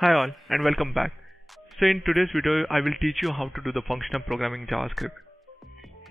Hi all and welcome back. So in today's video I will teach you how to do the functional programming JavaScript.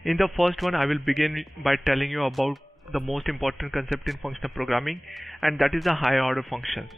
In the first one I will begin by telling you about the most important concept in functional programming and that is the higher order functions.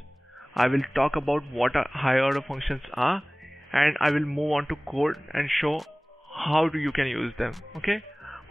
I will talk about what higher order functions are and I will move on to code and show how you can use them okay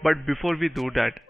but before we do that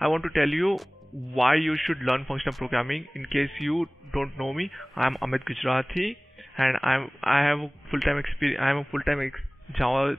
I want to tell you why you should learn functional programming. In case you don't know me I'm Amit Gujarathi and I'm I have a full-time experience I'm a full-time ex Java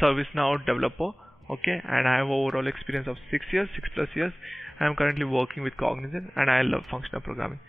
ServiceNow developer okay? And I have overall experience of six years six plus years. I'm currently working with Cognizant and I love functional programming.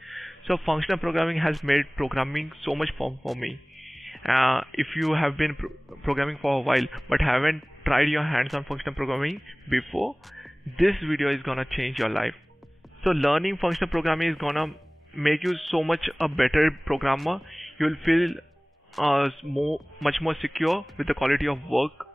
So functional programming has made programming so much fun for me. Uh, if you have been pro programming for a while but haven't tried your hands on functional programming before this video is gonna change your life so learning functional programming is gonna make you so much a better programmer. You'll feel uh, more much more secure with the quality of work.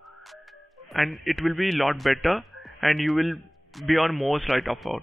And it will be a lot better and you will be on more slight of out.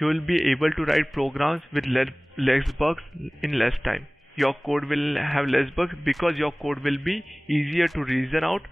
You will be able to write programs with less bugs in less time. Your code will have less bugs because your code will be easier to reason out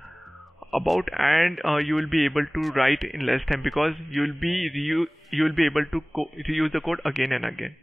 about and uh, you will be able to write in less time because you will be you will be able to reuse the code again and again.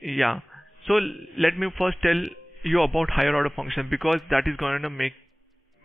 Yeah. So let me first tell you about higher order function because that is going to make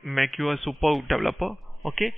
make you a super developer okay?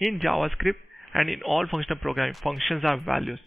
In javascript and in all functional programming functions are values.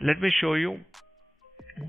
Let me show you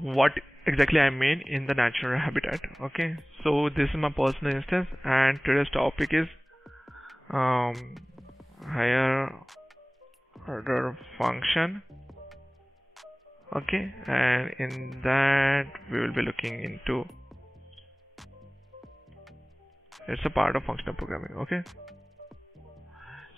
what exactly I mean in the natural habitat okay? So this is my personal instance and today's topic is um, higher order function. Okay and in that we will be looking into it's a part of functional programming okay?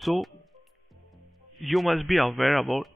So you must be aware about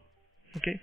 okay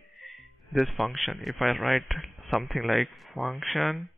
this function. If I write something like function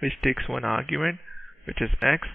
which takes one argument which is x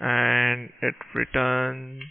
and it returns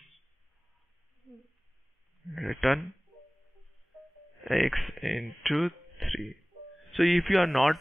return x into 3 so if you are not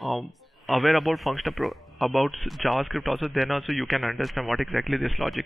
um, aware about functional pro about javascript also then also you can understand what exactly this logic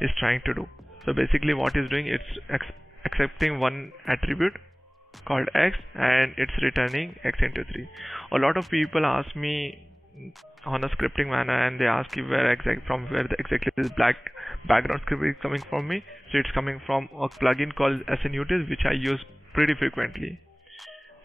is trying to do. So basically what is doing it's accepting one attribute called x and it's returning x into 3 a lot of people ask me on a scripting manner and they ask you where exact from where the exactly this black background script is coming from me. So it's coming from a plugin called SNUtils which I use pretty frequently.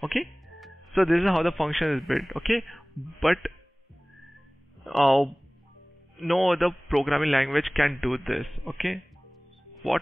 Okay? So this is how the function is built. Okay? But uh, no other programming language can do this. Okay? What?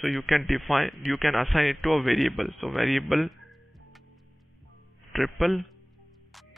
So you can define you can assign it to a variable. So variable triple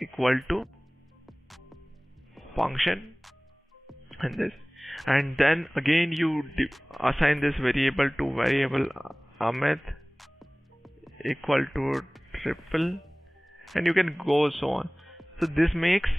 equal to function and this and then again you assign this variable to variable Amit equal to triple. And you can go so on. So this makes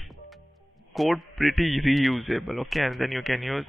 code pretty reusable okay? And then you can use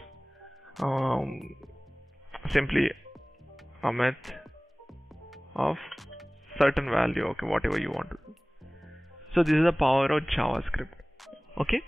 um, simply Amit of certain value okay? Whatever you want to do. So this is the power of javascript okay?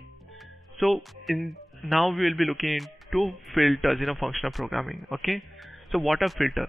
So in now we will be looking into filters in a functional programming okay? So what a filter?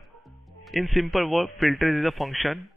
In simple word filter is a function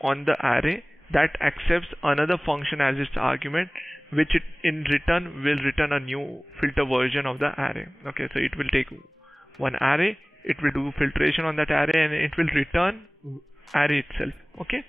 on the array that accepts another function as its argument which it in return will return a new filter version of the array okay? So it will take one array it will do filtration on that array and it will return array itself okay?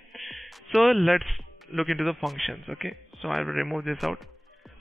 So let's look into the functions okay? So I will remove this out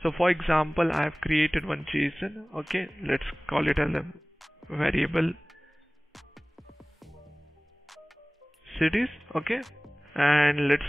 so for example I have created one JSON okay let's call it as a variable cities okay and let's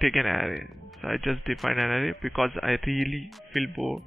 take an array. So I just define an array because I really feel bored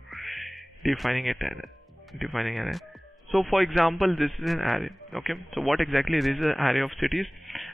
defining it defining an array. So for example this is an array okay. So what exactly this is an array of cities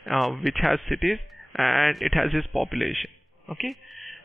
uh, which has cities and it has its population okay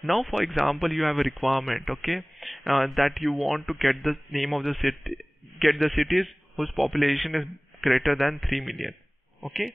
now for example you have a requirement okay uh, that you want to get the name of the city get the cities whose population is greater than 3 million okay?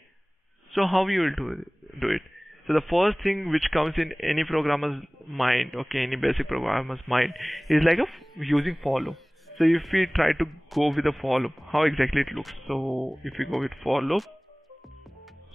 So how you will do do it? So the first thing which comes in any programmer's mind okay any basic programmer's mind is like a using for loop so if we try to go with a for loop how exactly it looks? So if we go with for loop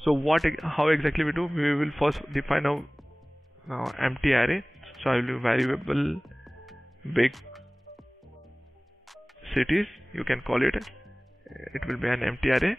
so what how exactly we do? We will first define a uh, empty array so I will do variable big cities you can call it. It will be an empty array.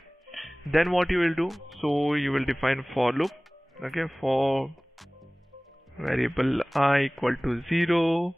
Then what you will do? So you will define for loop. Okay for variable i equal to 0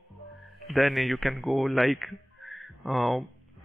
then you can go like uh,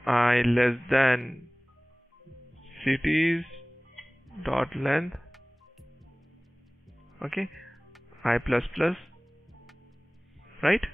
i less than cities dot length. Okay i plus plus right?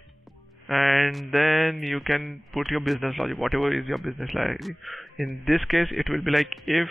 And then you can put your business logic whatever is your business logic. In this case it will be like if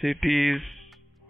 cities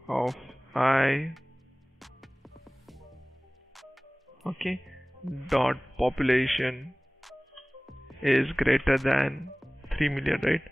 of i okay dot population is greater than 3 million right?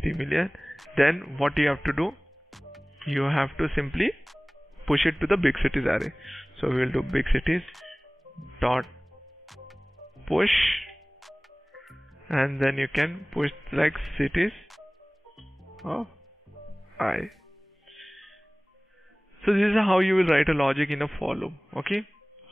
3 million. Then what you have to do you have to simply push it to the big cities array. So we will do big cities dot push and then you can push like cities of i. So this is how you will write a logic in a for loop okay?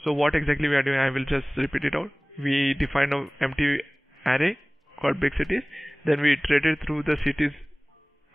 So what exactly we are doing i will just repeat it out. We define a empty array called big cities then we iterated through the cities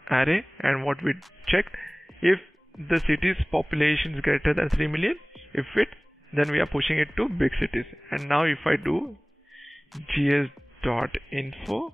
array and what we checked if the city's population is greater than 3 million if it then we are pushing it to big cities. And now if I do gs dot info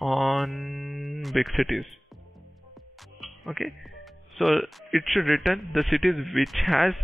on big cities okay so it should return the cities which has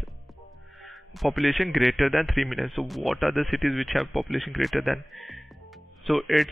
population greater than 3 million. So what are the cities which have population greater than? So it's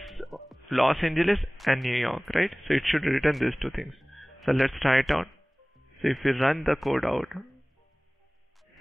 Los Angeles and New York right? So it should return these two things so let's try it out. So if we run the code out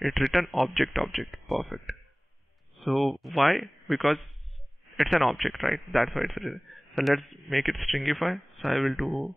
it return object object. Perfect. So why? Because it's an object right? That's why it's written. so let's make it stringify. So I will do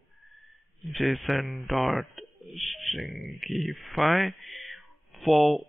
json dot stringify. For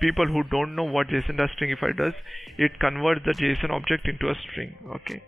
people who don't know what json dot stringify does it converts the json object into a string. Okay.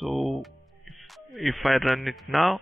So if, if I run it now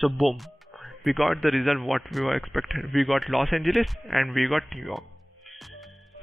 so boom. We got the result what we were expected. We got Los Angeles and we got New York.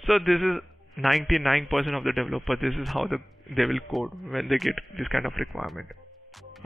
So this is 99% of the developer. This is how the, they will code when they get this kind of requirement.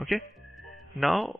Okay? Now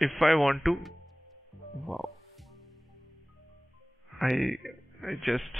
if I want to wow. I I just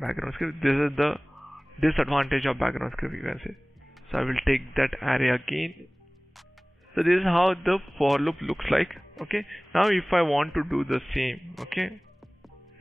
background script. This is the disadvantage of background script you can say so I will take that array again. So this is how the for loop looks like. Okay. Now if I want to do the same okay.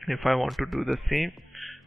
If I want to do the same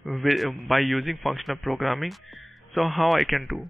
with, um, by using functional programming so how I can do?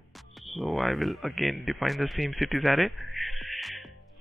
So I will again define the same cities array.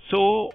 So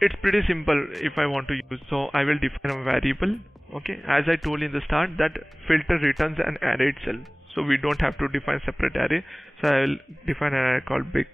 it's pretty simple if I want to use. So I will define a variable okay as I told in the start that filter returns an array itself so we don't have to define separate array. So I will define an array called big.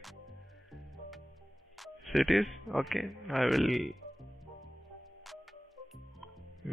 Cities okay I will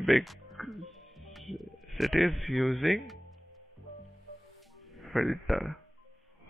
big. Cities using filter.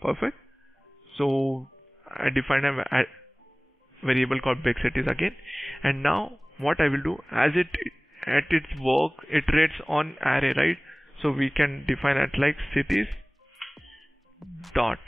Perfect. So I define a, a variable called big cities again. And now what I will do as it at its work iterates on array right? So we can define it like cities dot.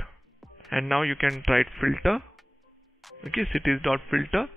And now you can write filter. Okay cities dot filter.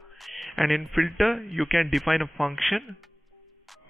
And in filter you can define a function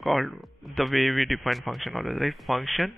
called the way we define function always right? Function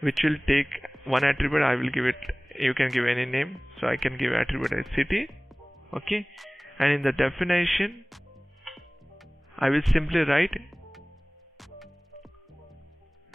which will take one attribute. I will give it you can give any name. So I can give attribute as city. Okay. And in the definition I will simply write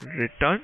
return.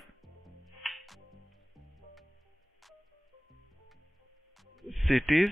Cities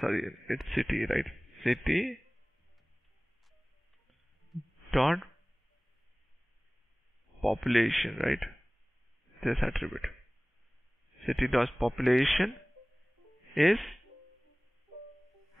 sorry it's city right? City dot population right? This attribute. City dot population is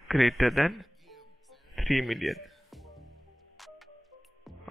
greater than 3 million.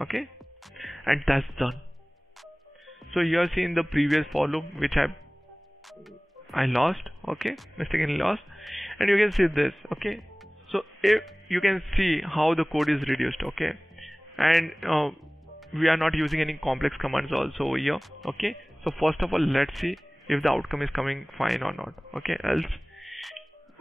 Okay? And that's done so you have seen the previous for loop which I I lost. Okay. Mistakenly lost. And you can see this. Okay. So if you can see how the code is reduced. Okay. And uh, we are not using any complex commands also here. Okay. So first of all let's see if the outcome is coming fine or not. Okay. Else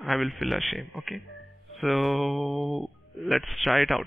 I will feel ashamed. Okay. So let's try it out.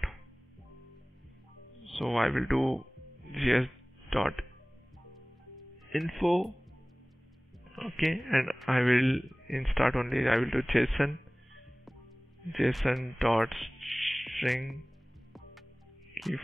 So I will do gs dot info. Okay and I will in start only I will do json json dot string key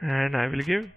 and I will give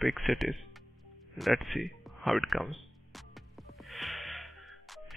big cities. Let's see how it comes.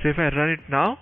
So if I run it now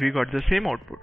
we got the same output.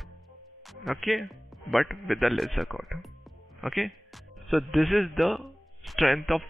Okay but with the lesser code okay so this is the strength of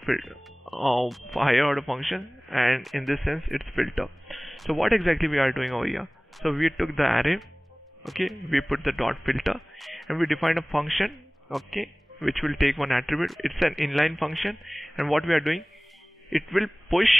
of higher order function and in this sense it's filter. So what exactly we are doing over here? So we took the array okay we put the dot filter and we defined a function okay which will take one attribute. It's an inline function and what we are doing it will push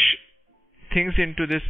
things into this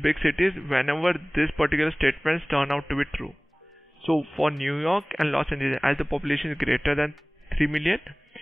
big cities whenever this particular statements turn out to be true. So for New York and Los Angeles as the population is greater than 3 million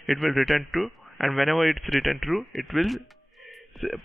it will return true and whenever it's written true it will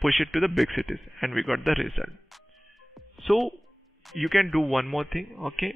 push it to the big cities and we got the result. So you can do one more thing okay?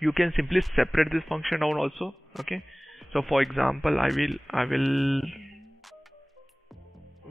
You can simply separate this function down also okay? So for example I will I will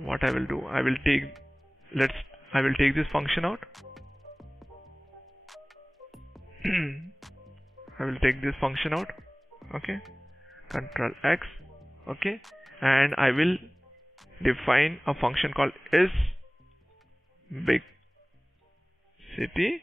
what I will do? I will take let's I will take this function out. I will take this function out okay control X okay? And I will define a function called is big city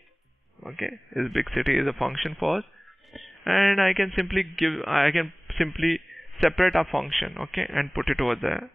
okay? Is big city is a function for and I can simply give I can simply separate a function okay and put it over there.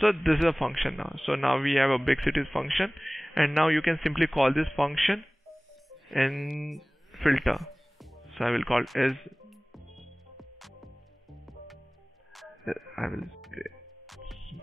So this is a function now. So now we have a big cities function and now you can simply call this function in filter. So I will call is I will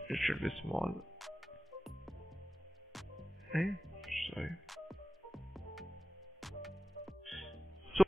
it should be small. Hey sorry. So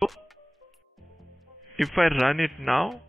if I run it now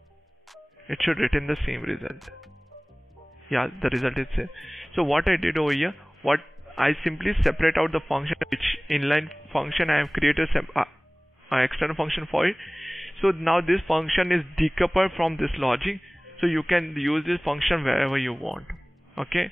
it should return the same result. Yeah the result is same. So what I did over here what I simply separate out the function which inline function I have created a uh, external function for it. So now this function is decoupled from this logic so you can use this function wherever you want okay?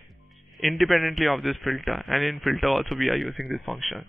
Independently of this filter and in filter also we are using this function.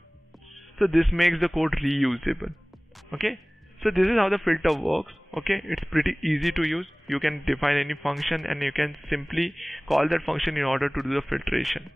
So this makes the code reusable okay? So this is how the filter works okay? It's pretty easy to use. You can define any function and you can simply call that function in order to do the filtration.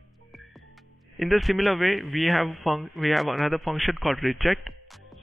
In the similar way we have we have another function called reject.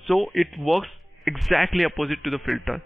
So it works exactly opposite to the filter.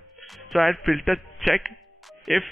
So I filter check if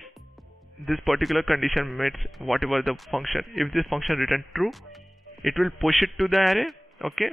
this particular condition meets whatever the function if this function return true it will push it to the array okay?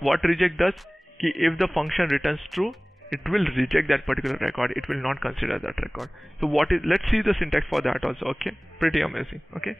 What reject does if the function returns true it will reject that particular record. It will not consider that record. So what is let's see the syntax for that also okay? Pretty amazing okay?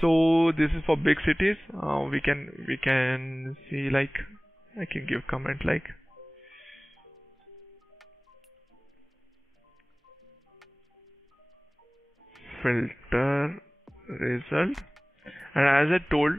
So this is for big cities. Uh, we can we can see like I can give comment like filter result. And as I told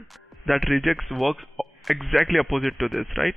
that rejects works exactly opposite to this right?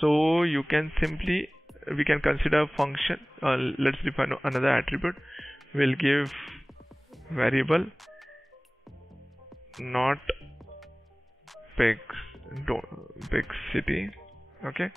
So you can simply we can consider function uh, let's define another attribute. We'll give variable not big big city okay?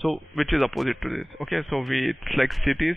So which is opposite to this okay? So we like cities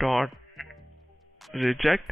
dot reject.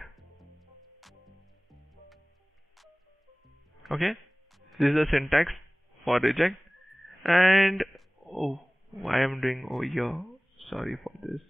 Okay? This is the syntax for reject. And oh why I'm doing over here. Sorry for this.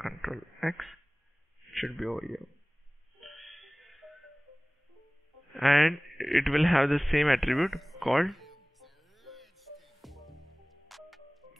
Control X should be over here. And it will have the same attribute called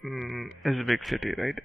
mm, is big city right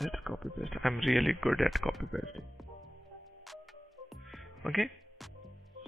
let's copy paste. I'm really good at copy pasting okay?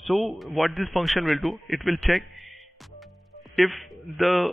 So what this function will do it will check if the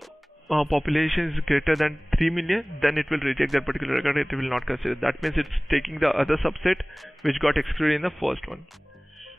uh, population is greater than 3 million then it will reject that particular record. It will not consider. That means it's taking the other subset which got excluded in the first one.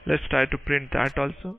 Let's try to print that also.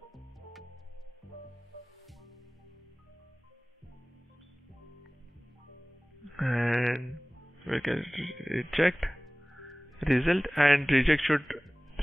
And we can reject result and reject should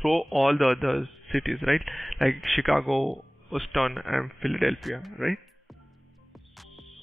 throw all the other cities right? Like Chicago Houston and Philadelphia right?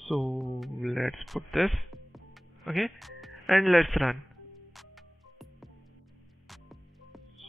So let's put this okay? And let's run.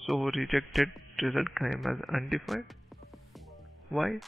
So rejected result claim as undefined. Why?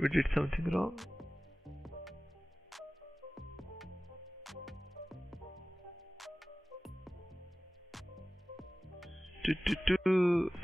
We did something wrong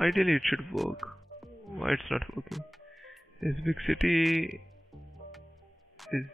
ideally it should work. Why it's not working? This big city is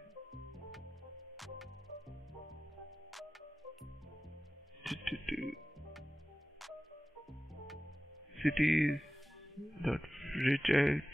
cities dot reject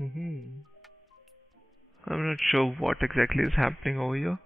mm -hmm. I'm not sure what exactly is happening over here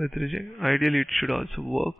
with reject ideally it should also work.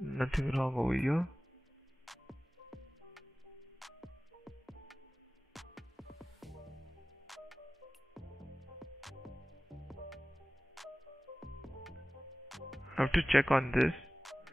Nothing wrong over here. I have to check on this.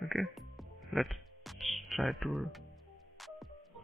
Okay. Let's try to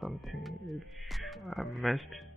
something if I missed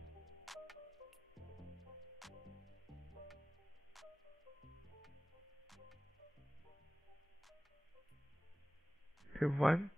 okay one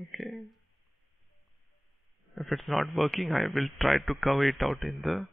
okay if it's not working I will try to cover it out in the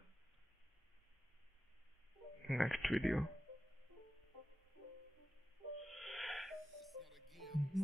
next video Mm-hmm.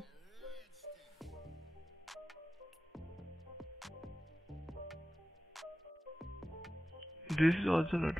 This is also not.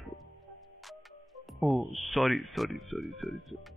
Oh, sorry, sorry, sorry, sorry, sorry.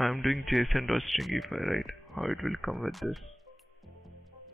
I'm doing JSON.stringify, right? How it will come with this?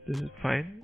This is fine.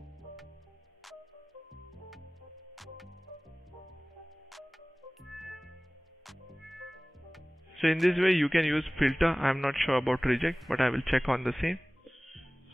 so in this way you can use filter i'm not sure about reject but i will check on the same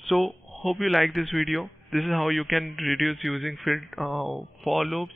so hope you like this video this is how you can reduce using fil- uh, for loops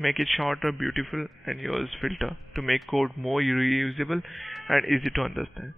make it shorter beautiful and use filter to make code more reusable and easy to understand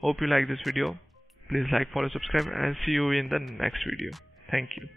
hope you like this video. Please like follow subscribe and see you in the next video. Thank you